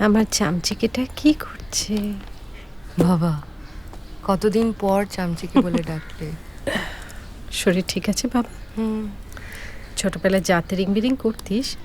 আমার চামচিকেটা কি করছে? বাবা কতদিন পর চামচিকে বলে ডাকলে? শরীর ঠিক আছে বাবা? হুম। ছোটবেলায় যাতে রিং বিরিং করতিস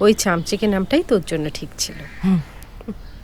ওই চামচিকে নামটাই তোর জন্য ঠিক ছিল।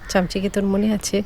চামচিকে তোর মনে আছে?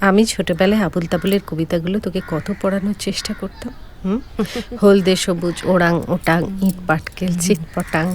আমি ছোটবেলায় আবুল তাবুলের কবিতাগুলো তোকে কত পড়ানোর চেষ্টা করতাম হুম? হলদে সবুজ ওড়াং ওটাং ইট পাটকেল চিট পটাং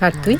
আর তুই?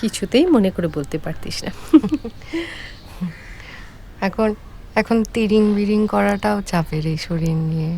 কিছুতেই মনে করে বলতে পারতিস না। এখন এখন তিরিং বিরিং করাটাও চাপের এই শরীর নিয়ে।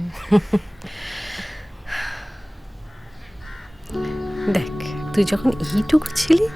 দেখ তুই যখন এইটুকু ছিলি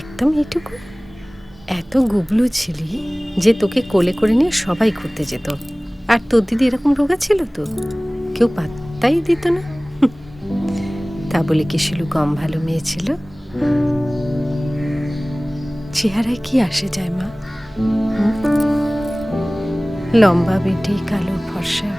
একদম এইটুকু এত গুবলু ছিলি যে তোকে কোলে করে নিয়ে সবাই ঘুরতে যেত। আর তোর দিদি এরকম রোগা ছিল তো কেউ পাত্তাই দিত না। তা বলে কি শিলু কম ভালো মেয়ে ছিল? চেহারায় কি আসে যায়, মা? লম্বা বেটি, কালো ফর্সা।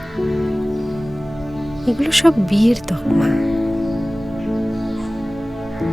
এগুলো সব বিয়ের তকমা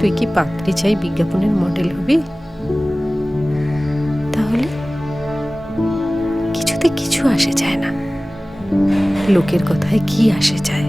তুই কি পাত্রী চাই বিজ্ঞাপনের মডেল হবি? তাহলে কিছুতে কিছু আসে যায় না। লোকের কথায় কি আসে যায়?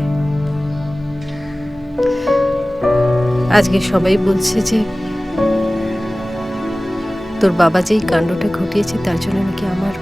আজকে সবাই বলছে যে তোর বাবা যেই কাণ্ডটা ঘটিয়েছে, তার জন্য নাকি আমার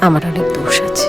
আমার অনেক দোষ আছে।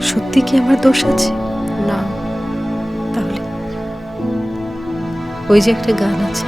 সত্যি কি আমার দোষ আছে? না। তাহলে? ওই যে একটা গান আছে।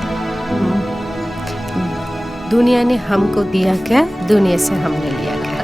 দুনিয়া নে হামকো দিয়া ক্যা দুনিয়া সে হামনে লিয়া ক্যা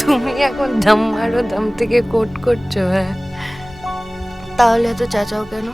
তুমি এখন দম মারো দম থেকে কোট করছ হ্যাঁ। তাহলে এত চাচাও কেন?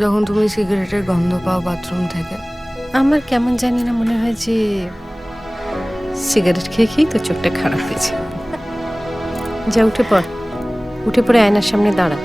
যখন তুমি সিগারেটের গন্ধ পাও বাথরুম থেকে। আমার কেমন জানি না মনে হয় যে সিগারেট খেয়ে খেয়েই তো চোখটা খারাপ হয়েছে। যা, উঠে পড়। উঠে পড়ে আয়নার সামনে দাঁড়া।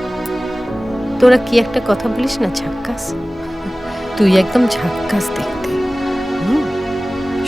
তোরা কি একটা কথা বলিস না, ঝাক্কাস? তুই একদম ঝাক্কাস দেখতে।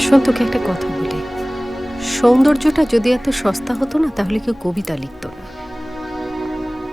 শোন, তোকে একটা কথা বলি। সৌন্দর্যটা যদি এত সস্তা হতো না, তাহলে কেউ কবিতা লিখতো না।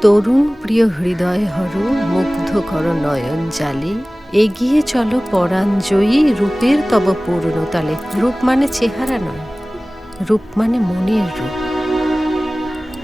তরুণ প্রিয় হৃদয় হর, মুগ্ধ কর নয়ন জালি। এগিয়ে চলো পরাঞ্জয়ী রূপের তব পূর্ণতালে। রূপ মানে চেহারা নয়, রূপ মানে মনের রূপ।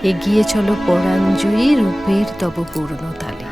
এগিয়ে চলো পরাঞ্জয়ী রূপের তব পূর্ণতালে।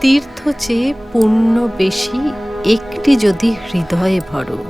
তীর্থ চেয়ে পুণ্য বেশি, একটি যদি হৃদয়ে ভরো।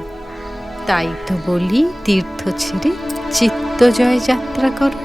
তাই তো বলি তীর্থ ছেড়ে চিত্তজয় যাত্রা করো।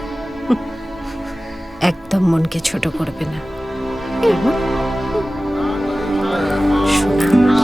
একদম মনকে ছোট করবে না। কেমন শোনা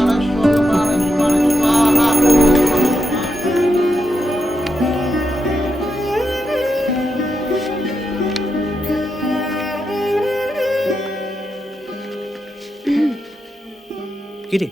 কি রে?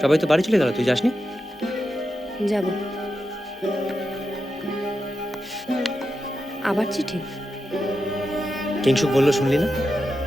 সবাই তো বাড়ি চলে গেল তুই যাসনি? যাব। আবার চিঠি? কিংসুক বলল শুনলি না?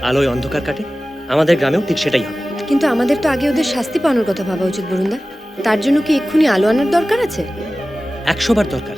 আলোয় অন্ধকার কাটে। আমাদের গ্রামেও ঠিক সেটাই হবে। কিন্তু আমাদের তো আগে ওদের শাস্তি পাওয়ানোর কথা ভাবা উচিত, বরুণদা। তার জন্য কি এক্ষুনি আলো আনার দরকার আছে? একশোবার দরকার।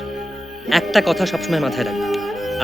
একটা কথা সবসময় মাথায় রাখবি।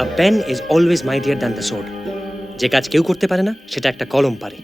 A pen is always mightier than the sword যে কাজ কেউ করতে পারে না, সেটা একটা কলম পারে।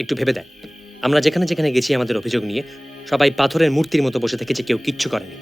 একটু ভেবে দেয় আমরা যেখানে যেখানে গেছি আমাদের অভিযোগ নিয়ে, সবাই পাথরের মূর্তির মতো বসে থেকেছে, কেউ কিচ্ছু করেনি।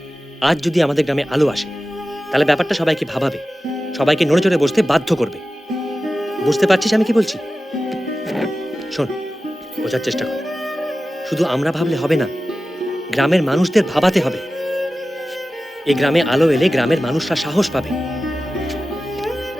আজ যদি আমাদের গ্রামে আলো আসে, তাহলে ব্যাপারটা সবাইকে ভাবাবে? সবাইকে নড়ে চড়ে বসতে বাধ্য করবে। বুঝতে পারছিস আমি কি বলছি? শোন বোঝার চেষ্টা কর। শুধু আমরা ভাবলে হবে না গ্রামের মানুষদের ভাবাতে হবে। এই গ্রামে আলো এলে গ্রামের মানুষরা সাহস পাবে।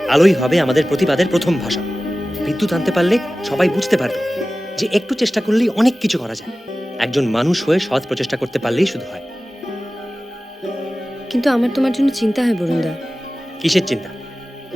আলোই হবে আমাদের প্রতিবাদের প্রথম ভাষা। বিদ্যুৎ আনতে পারলে সবাই বুঝতে পারবে যে একটু চেষ্টা করলেই অনেক কিছু করা যায়। একজন মানুষ হয়ে সৎ প্রচেষ্টা করতে পারলেই শুধু হয়। কিন্তু আমার তোমার জন্য চিন্তা হয় বরুণদা। কিসের চিন্তা?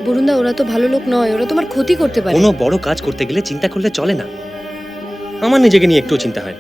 বরুণদা ওরা তো ভালো লোক নয় ওরা তোমার ক্ষতি করতে পারে। কোনো বড় কাজ করতে গেলে চিন্তা করলে চলে না। আমার নিজেকে নিয়ে একটু চিন্তা হয়।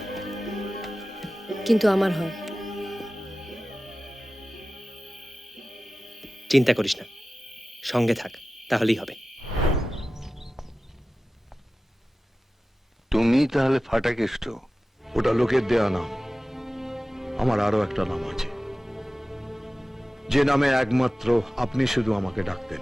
কিন্তু আমার হয়। চিন্তা করিস না। সঙ্গে থাক তাহলেই হবে। তুমি তাহলে ফাটাকেষ্ট ওটা লোকের দেয়া নাম। আমার আরও একটা নাম আছে। যে নামে একমাত্র আপনি শুধু আমাকে ডাকতেন।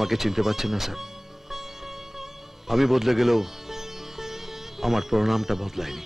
আমাকে চিনতে পারছেন না স্যার। আমি বদলে গেলেও আমার প্রণামটা বদলায়নি।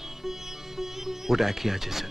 ওটা একই আছে স্যার।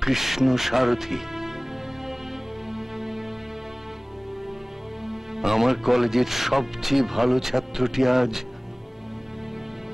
কৃষ্ণ সারথী আমার কলেজের সবচেয়ে ভালো ছাত্রটি আজ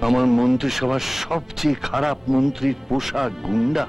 আমার মন্ত্রিসভার সবচেয়ে খারাপ মন্ত্রীর পোশাক গুন্ডা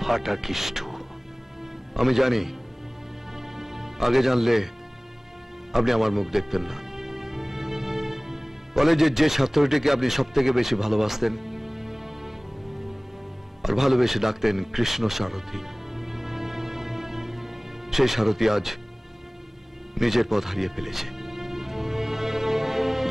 ফাটা কিষ্ট আমি জানি আগে জানলে আপনি আমার মুখ দেখতেন না। কলেজের যে ছাত্রটিকে আপনি সব থেকে বেশি ভালোবাসতেন আর ভালোবেসে ডাকতেন কৃষ্ণ সারথী। সেই সারথী আজ নিজের পথ হারিয়ে ফেলেছে।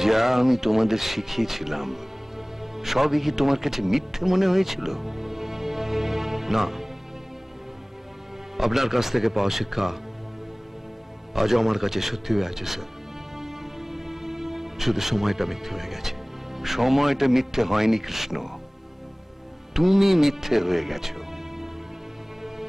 যা আমি তোমাদের শিখিয়েছিলাম সবই কি তোমার কাছে মিথ্যে মনে হয়েছিল? না। আপনার কাছ থেকে পাওয়া শিক্ষা আজও আমার কাছে সত্যি হয়ে আছে স্যার। শুধু সময়টা মিথ্যে হয়ে গেছে। সময়টা মিথ্যে হয়নি কৃষ্ণ। তুমি মিথ্যে হয়ে গেছো।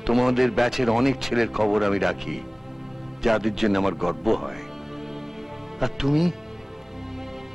তোমাদের ব্যাচের অনেক ছেলের খবর আমি রাখি যাদের জন্য আমার গর্ব হয়। আর তুমি?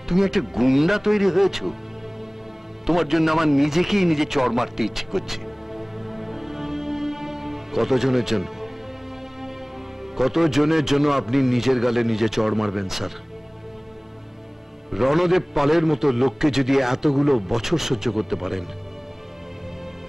তুমি একটা গুন্ডা তৈরি হয়েছো। তোমার জন্য আমার নিজেকেই নিজে চড় মারতে ইচ্ছে করছে। কতজনের জন্য? কতজনের জন্য আপনি নিজের গালে নিজে চড় মারবেন স্যার? রণদেব পালের মতো লোককে যদি এতগুলো বছর সহ্য করতে পারেন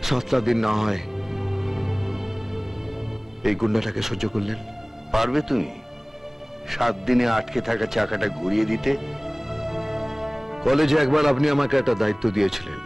সাতটা দিন না হয় এই গুন্ডাটাকে সহ্য করলেন। পারবে তুমি? সাত দিনে আটকে থাকা চাকাটা ঘুরিয়ে দিতে? কলেজে একবার আপনি আমাকে একটা দায়িত্ব দিয়েছিলেন।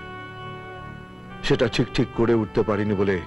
সেটা ঠিক ঠিক করে উঠতে পারিনি বলে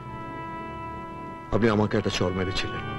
আপনি আমাকে একটা চর মেরেছিলেন।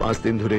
পাঁচ দিন ধরে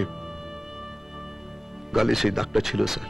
গালে সেই দাগটা ছিল, স্যার।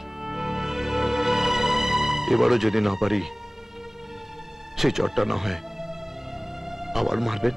এবারও যদি না পারি, সেই চরটা না হয়, আবার মারবেন।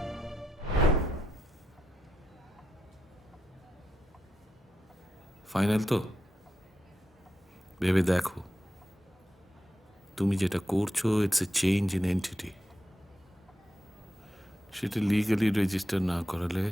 ফাইনাল তো? ভেবে দেখো। তুমি যেটা করছ it's a change in entity সেটা লিগালি রেজিস্টার না করালে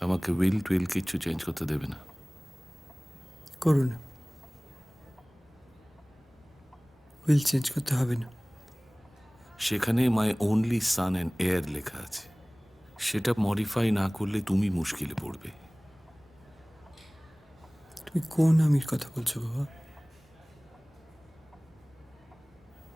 আমাকে উইল টুইল কিছু চেঞ্জ করতে দেবে না। করুন। উইল চেঞ্জ করতে হবে না। সেখানে my only son and heir লেখা আছে। সেটা মডিফাই না করলে তুমি মুশকিলে পড়বে। তুমি কোন আমির কথা বলছো বাবা?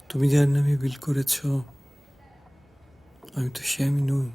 তুমি যার নামে বিল করেছ। আমি তো সে আমি নই।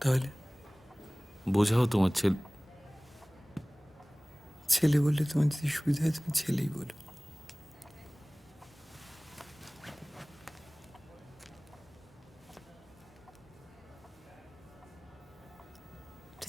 তাহলে? বোঝাও তোমার ছেলে। ছেলে বললে তোমার যদি সুবিধা হয় তুমি ছেলেই বলো।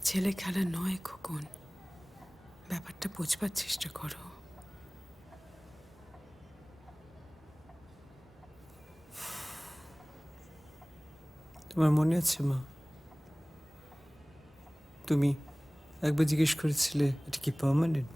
ছেলে খেলা নয় খোকন। ব্যাপারটা বুঝবার চেষ্টা করো। তোমার মনে আছে মা? তুমি একবার জিজ্ঞেস করেছিলে, এটা কি পার্মানেন্ট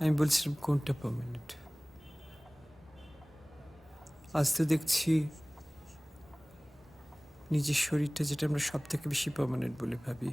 আমি বলছিলাম, কোনটা পার্মানেন্ট আজ তো দেখছি নিজের শরীরটা যেটা আমরা সব থেকে বেশি পার্মানেন্ট বলে ভাবি,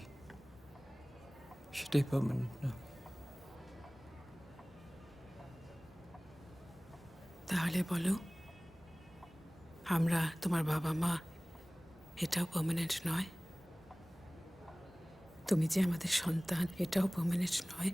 সেটাই পার্মানেন্ট না। তাহলে বলো, আমরা তোমার বাবা মা এটাও পার্মানেন্ট নয়? তুমি যে আমাদের সন্তান, এটাও পার্মানেন্ট নয়,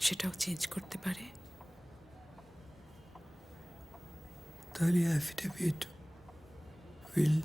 সেটাও চেঞ্জ করতে পারে। তাহলে অ্যাফিডেভিট উইল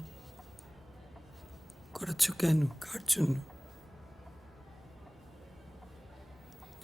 করাচ্ছ কেন? কার জন্য?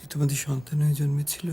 যে তোমাদের সন্তান হয়ে জন্মেছিল?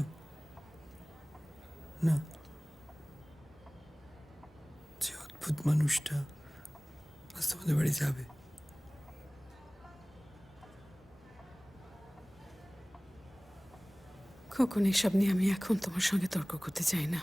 না। যে অদ্ভুত মানুষটা আজ তোমাদের বাড়ি যাবে। খোকন এসব নিয়ে আমি এখন তোমার সঙ্গে তর্ক করতে চাই না?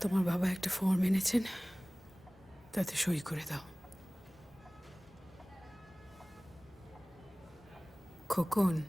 তোমার বাবা একটা ফর্ম এনেছেন, তাতে সই করে দাও। খোকন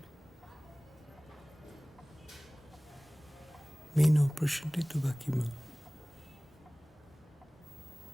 মেন অপারেশনটাই তো বাকি, মা।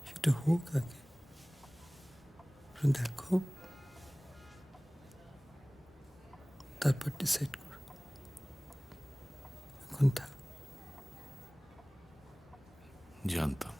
সেটা হোক আগে। দেখো। তারপর ডিসাইড কর। এখন থাক। জানতাম।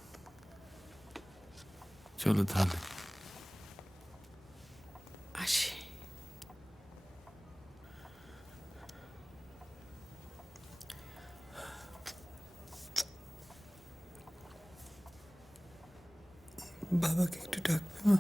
চলো তাহলে। আসি বাবাকে একটু ডাকবে মা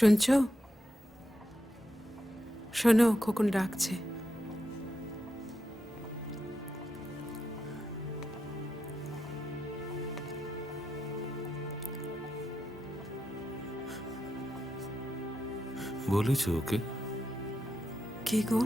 শুনছো? শোনো খোকন ডাকছে। বলেছ ওকে। কি গো?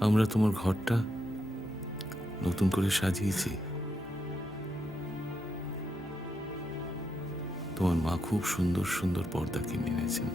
আমরা তোমার ঘরটা নতুন করে সাজিয়েছি। তোমার মা খুব সুন্দর সুন্দর পর্দা কিনে এনেছেন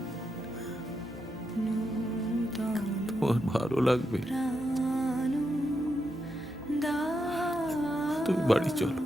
তোমার ভালো লাগবে তুমি বাড়ি চলো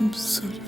I'm sorry.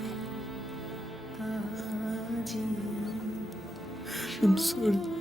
I'm sorry.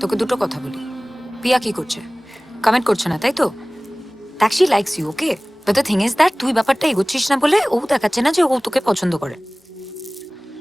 তোকে দুটো কথা বলি। পিয়া কি করছে? কমেন্ট করছে না তাই তো? That she likes you okay but the thing is that তুই ব্যাপারটা এগোচ্ছিস না বলে ও দেখাচ্ছে না যে ও তোকে পছন্দ করে।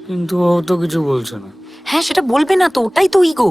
কিন্তু ও তো কিছু বলছে না। হ্যাঁ সেটা বলবে না তো ওটাই তো ইগো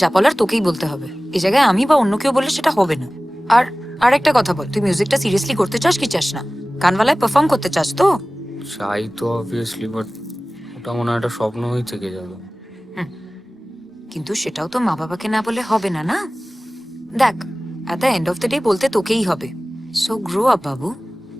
যা বলার তোকেই বলতে হবে। এই জায়গায় আমি বা অন্য কেউ বললে সেটা হবে না। আর আর একটা কথা বল তুই মিউজিকটা সিরিয়াসলি করতে চাস কি চাস না? গানওয়ালায় পারফর্ম করতে চাস তো? চাই তো অবভিয়াসলি বাট ওটা মনে হয় একটা স্বপ্ন হয়ে থেকে যাবে কিন্তু সেটাও তো মা বাবাকে না বলে হবে না না? দেখ at the end of the day বলতে তোকেই হবে। সো গ্রো আপ বাবু।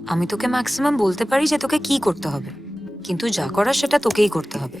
আমি তোকে ম্যাক্সিমাম বলতে পারি যে তোকে কি করতে হবে। কিন্তু যা করার সেটা তোকেই করতে হবে।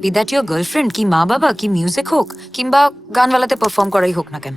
বি দ্যাট ইউর গার্লফ্রেন্ড কি মা বাবা, কি মিউজিক হোক, কিংবা গানওয়ালাতে পারফর্ম করাই হোক না কেন।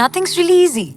Nothing's really easy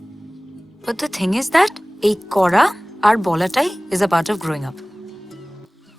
but the thing is that এই করা আর বলাটাই is a part of growing up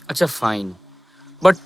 আচ্ছা ফাইন বাট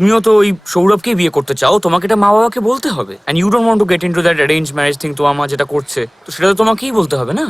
তুমিও তো ওই সৌরভকেই বিয়ে করতে চাও তোমাকে এটা মা বাবাকে বলতে হবে। And you don't want to get into that arrange marriage thing তোমার মা যেটা করছে তো সেটা তো তোমাকেই বলতে হবে না?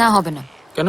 না হবে না। কেন?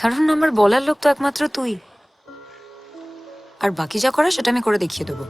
কারণ আমার বলার লোক তো একমাত্র তুই। আর বাকি যা করা সেটা আমি করে দেখিয়ে দেবো।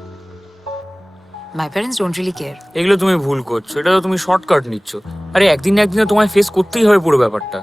My parents don't really care এগুলো তুমি ভুল করছ এটা তো তুমি শর্টকাট নিচ্ছ। আরে একদিন না একদিন তো তোমায় ফেস করতেই হবে পুরো ব্যাপারটা।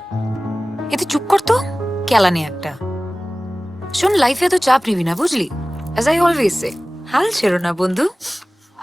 এতে চুপ কর তো কেলানি একটা। শোন লাইফে তো চাপ নিবি না বুঝলি? অ্যাজ আই অলওয়েজ সে হাল ছেড়ো না বন্ধু।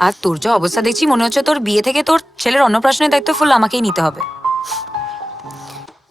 আর তোর যা অবস্থা দেখছি মনে হচ্ছে তোর বিয়ে থেকে তোর ছেলের অন্নপ্রাশনের দায়িত্ব ফুল আমাকেই নিতে হবে।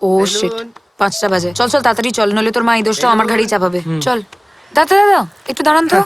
ও শিট পাঁচটা বাজে। চল চল তাড়াতাড়ি চল নইলে তোর মা এই দোষটা আমার ঘাড়েই চাপাবে। চল। দাদা দাদা একটু দাঁড়ান তো।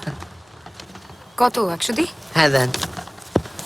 কত একশো দি হ্যাঁ দেন।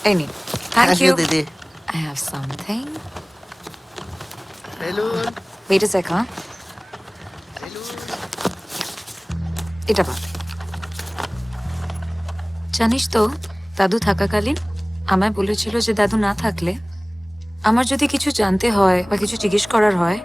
এই নি। থ্যাংক ইউ দিদি। I have something. Balloon Wait a sec, এটা পা জানিস তো দাদু থাকাকালীন আমায় বলেছিল যে দাদু না থাকলে আমার যদি কিছু জানতে হয় বা কিছু জিজ্ঞেস করার হয়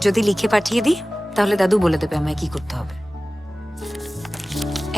যদি লিখে পাঠিয়ে দিই তাহলে দাদু বলে দেবে আমায় কি করতে হবে।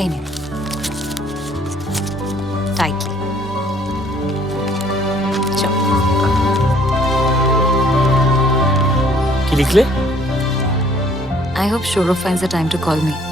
এই নে। টাইটলি কি লিখলে? I hope Shoro finds the time to call me.